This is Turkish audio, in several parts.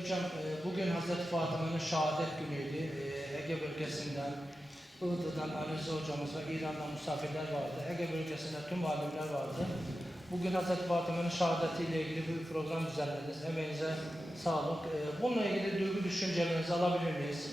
Hocam e, bugün Hazreti Fatıma'nın şehadet günüydü. E, Ege bölgesinden, Iğdır'dan Alize hocamız ve İran'dan misafirler vardı. Ege bölgesinde tüm alimler vardı. Bugün Hazreti Fatıma'nın şehadetiyle ilgili bir program düzenlediniz. Emeğinize sağlık. E, Bununla ilgili duygu düşüncelerinizi alabilir miyiz?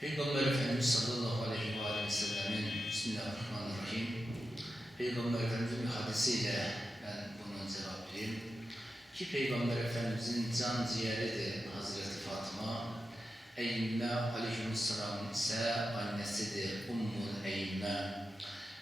Peygamber Efendimiz sallallahu aleyhi ve aleyhi ve sellemin Bismillahirrahmanirrahim. Peygamber Efendimizin hadisiyle ben bunu cevap vereyim. Ki Peygamber Efendimizin can ciğeridir Hazreti Fatıma. Eyyime aleyhisselam ise annesidir Ummul Eyyime.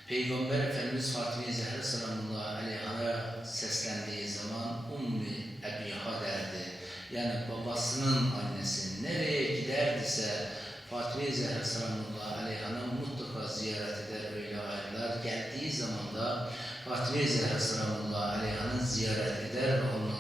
Peygamber Efendimiz Fatıma-i Zehra salamullahi aleyha'ya seslendiği zaman Ummi Ebiha derdi. Yani babasının annesi nereye giderdiyse Fatıma-i Zehra salamullahi aleyha'nı mutlaka ziyaret eder öyle ayrılar. Geldiği zaman da Fatıma-i Zehra salamullahi aleyha'nı ziyaret eder ve ondan.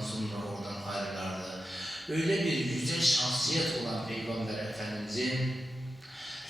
Öyle bir yüce şahsiyet olan Peygamber Efendimizin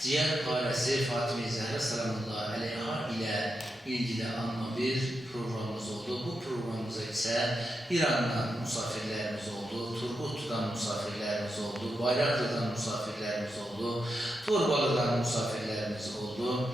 Ciğer Paresi Fatıma Zehra Salamullahi Aleyha ile ilgili anma bir programımız oldu. Bu programımıza ise İran'dan misafirlerimiz oldu, Turgut'tan misafirlerimiz oldu, Bayraklı'dan misafirlerimiz oldu, Torbalı'dan misafirlerimiz oldu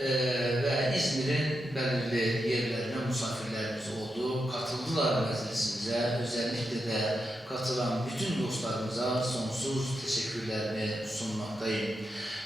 Ee, ve İzmir'in belirli yerlerine misafirlerimiz oldu. Katıldılar meclisimize. Özellikle de katılan bütün dostlarımıza sonsuz teşekkürlerimi sunmaktayım.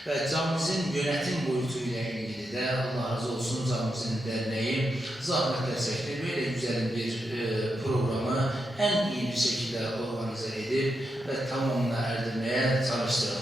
Ve camimizin yönetim boyutuyla ilgili de Allah razı olsun camimizin derneği zahmetler çekti. Böyle güzel bir e, programı en iyi bir şekilde organize edip ve tamamına erdirmeye çalıştık.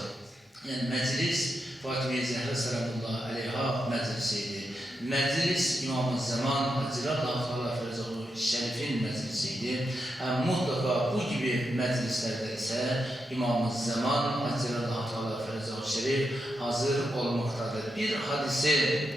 Yani meclis Fatıma Zehra Selamullahi Aleyha meclisiydi. Meclis İmam-ı Zaman Hazirat Allah Ferzahu Şerif'in meclisiydi. Yani mutlaka bu gibi meclislerde ise İmam-ı Zaman Hazirat Allah Ferzahu Şerif hazır olmaktadır. Bir hadisi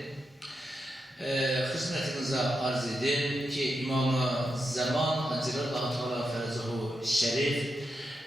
e, hizmetinize arz edin ki İmam-ı Zaman Hazirat Allah Ferzahu Şerif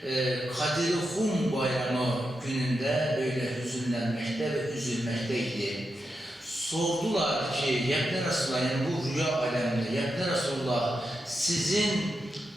e, Kadir Hum bayramı gününde böyle hüzünlenmekte ve üzülmekteydi. Sordular ki Yebne Resulullah yani bu rüya aleminde Yebne Resulullah sizin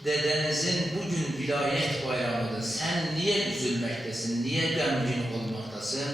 dedenizin bugün vilayet bayramıdır. Sen niye üzülmektesin? Niye gemgin olmaktasın?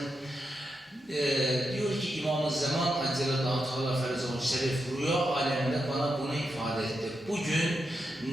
Ee, diyor ki İmam-ı Zaman Accelallahu Teala Ferzavul Şerif rüya aleminde bana bunu ifade etti. Bugün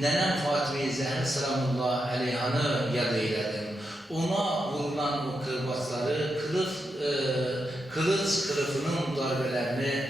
nenem Fatıma-i Zehra Selamullahi Aleyhan'ı yad eyledim. Ona vurulan o kırbaçları, kılıf, e, kılıç kılıfının darbelerini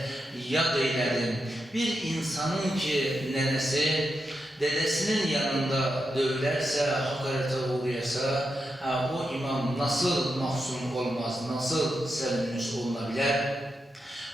yad eyledim. Bir insanın ki nenesi dedesinin yanında dövülerse, hakarete uğrayasa, ha, o imam nasıl mahzun olmaz, nasıl sevinmiş olunabilir?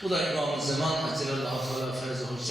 Bu da İmam-ı Zaman Hazilallahu Teala Ferzahul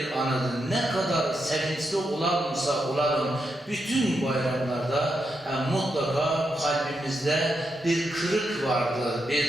bir anıdır. Ne kadar sevinçli olalımsa olalım, bütün bayramlarda yani mutlaka kalbimizde bir kırık vardır, bir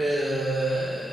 eee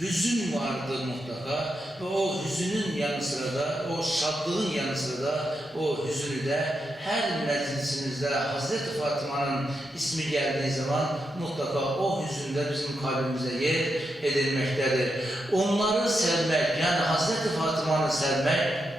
hüzün vardır mutlaka ve o hüzünün yanı sıra da, o şadlığın yanı sıra da o hüzünü de her meclisimizde Hazreti Fatıma'nın ismi geldiği zaman mutlaka o hüzün de bizim kalbimize yer edilmektedir. Onları sevmek yani Hazreti Fatıma'nı sevmek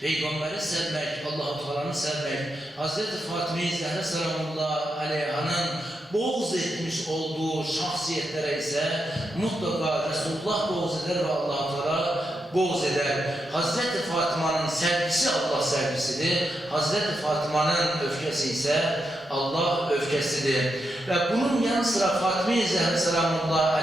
Peygamberi sevmek, Allah-u Teala'nı sevmek, Hazreti Fatıma-i Zehra Selamullahi Aleyha'nın boğz etmiş olduğu şahsiyetlere ise mutlaka Resulullah boğz eder ve allah Teala boğz eder. Hazreti Fatıma'nın sevgisi Allah sevgisidir. Hazreti Fatıma'nın öfkesi ise Allah öfkesidir. Ve bunun yanı sıra Fatıma-i Zehra Selamullahi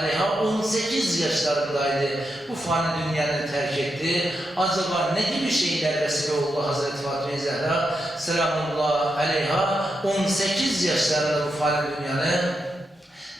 Aleyha 18 yaşlarındaydı. Bu fani dünyanı terk etti. Acaba ne gibi şeyler oldu Hazreti Fatıma-i Zehra Selamullahi Aleyha 18 yaşlarında bu fani dünyanı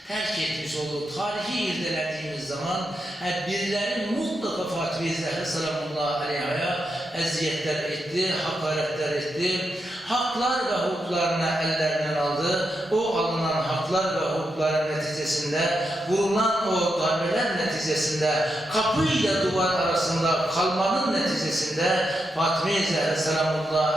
terk etmiş olduğu tarihi irdelediğimiz zaman yani birileri mutlaka Fatih Zehra Selamullahi Aleyha'ya eziyetler etti, hakaretler etti. Haklar ve hukuklarını ellerinden aldı. O alınan haklar ve hukukların neticesinde vurulan o darbeler neticesinde kapıyla duvar arasında kalmanın neticesinde Fatih Zehra Selamullahi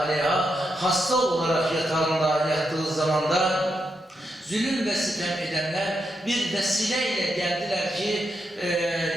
Aleyha hasta olarak yatağında yattığı zamanda zulüm ve sitem edenler bir vesileyle geldiler ki e,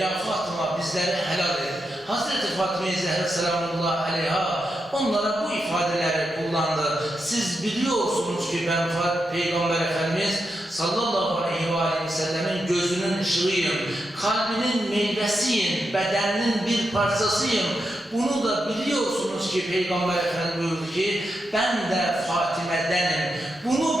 ya Fatıma bizlere helal et. Hazreti Fatıma-i Zehra selamullahi aleyha onlara bu ifadeleri kullandı. Siz biliyorsunuz ki ben Peygamber Efendimiz sallallahu aleyhi ve sellemin gözünün ışığıyım, kalbinin meyvesiyim, bedeninin bir parçasıyım. Bunu da biliyorsunuz ki Peygamber Efendimiz buyurdu ki ben de Fatime'denim. Bunu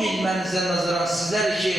bilmenize nazaran sizler ki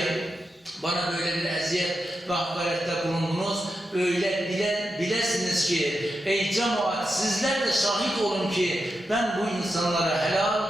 bana böyle bir eziyet ve hakarette bulundunuz. Öyle bile, bilesiniz ki ey cemaat sizler de şahit olun ki ben bu insanlara helal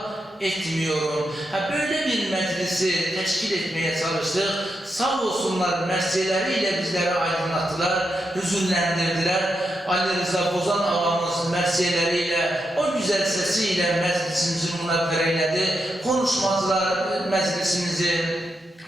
etmiyorum. Ha böyle bir meclisi teşkil etmeye çalıştık. Sağ olsunlar mersileriyle bizleri aydınlattılar, hüzünlendirdiler. Ali Rıza Bozan ağamız mersileriyle, o güzel sesiyle meclisimizi münevver eyledi. Konuşmacılar meclisimizi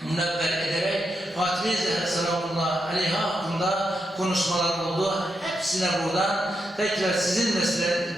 münevver ederek Fatih Zehra Selamullahi Aleyha hakkında konuşmalar oldu. Hepsine buradan tekrar sizin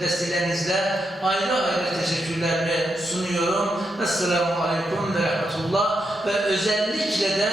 vesilenizle ayrı ayrı teşekkürlerimi sunuyorum. Esselamu Aleyküm ve Rahmetullah ve özellikle de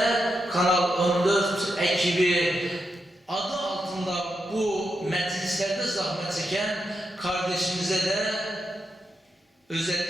Kanal 14 ekibi adı altında bu meclislerde zahmet çeken kardeşimize de özellikle.